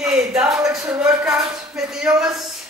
Oké, okay, dagelijkse workout met de jongens.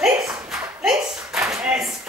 Links, links. Yes.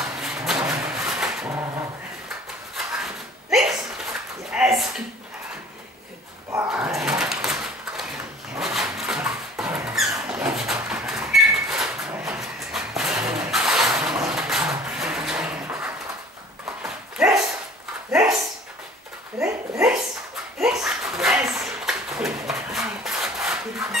Wow.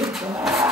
Thank you.